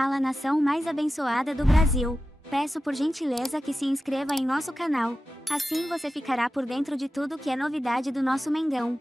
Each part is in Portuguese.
Fala nação mais abençoada do Brasil. Peço por gentileza que se inscreva em nosso canal. Assim você ficará por dentro de tudo que é novidade do nosso Mengão.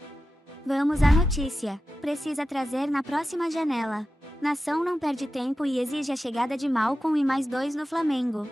Vamos à notícia. Precisa trazer na próxima janela. Nação não perde tempo e exige a chegada de Malcom e mais dois no Flamengo.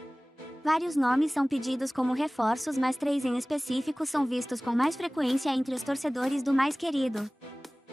Vários nomes são pedidos como reforços, mas três em específico são vistos com mais frequência entre os torcedores do mais querido.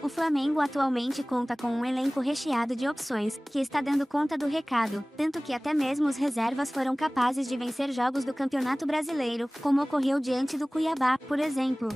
O Flamengo atualmente conta com um elenco recheado de opções, que está dando conta do recado, tanto que até mesmo os reservas foram capazes de vencer jogos do Campeonato Brasileiro, como ocorreu diante do Cuiabá, por exemplo.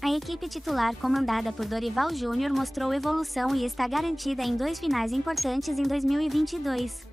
A equipe titular comandada por Dorival Júnior mostrou evolução e está garantida em dois finais importantes em 2022.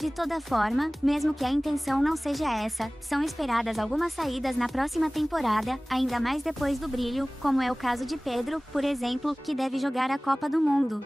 De toda forma, mesmo que a intenção não seja essa, são esperadas algumas saídas na próxima temporada, ainda mais depois do brilho, como é o caso de Pedro, por exemplo, que deve jogar a Copa do Mundo.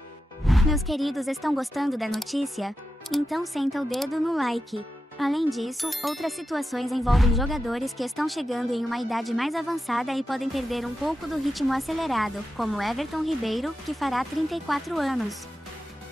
Meus queridos estão gostando da notícia? Então senta o dedo no like. Além disso, outras situações envolvem jogadores que estão chegando em uma idade mais avançada e podem perder um pouco do ritmo acelerado, como Everton Ribeiro, que fará 34 anos.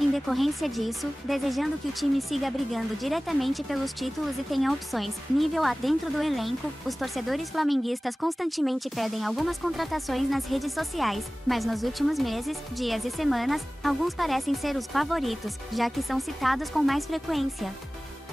Em decorrência disso, desejando que o time siga brigando diretamente pelos títulos e tenha opções, nível A dentro do elenco, os torcedores flamenguistas constantemente pedem algumas contratações nas redes sociais, mas nos últimos meses, dias e semanas, alguns parecem ser os favoritos, já que são citados com mais frequência.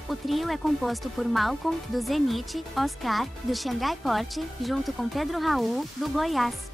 O trio é composto por Malcolm, do Zenit, Oscar, do Xangai Porte, junto com Pedro Raul, do Goiás.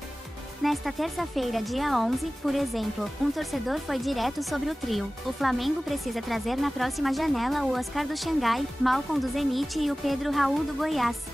Nesta terça-feira, dia 11, por exemplo, um torcedor foi direto sobre o trio. O Flamengo precisa trazer na próxima janela o Oscar do Xangai, Malcolm do Zenit e o Pedro Raul do Goiás.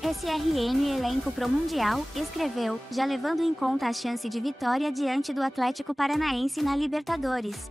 SRN Elenco Pro Mundial escreveu, já levando em conta a chance de vitória diante do Atlético Paranaense na Libertadores.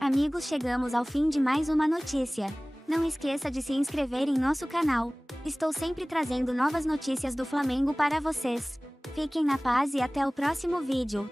Amigos, chegamos ao fim de mais uma notícia. Não esqueça de se inscrever em nosso canal. Estou sempre trazendo novas notícias do Flamengo para vocês. Fiquem na paz e até o próximo vídeo.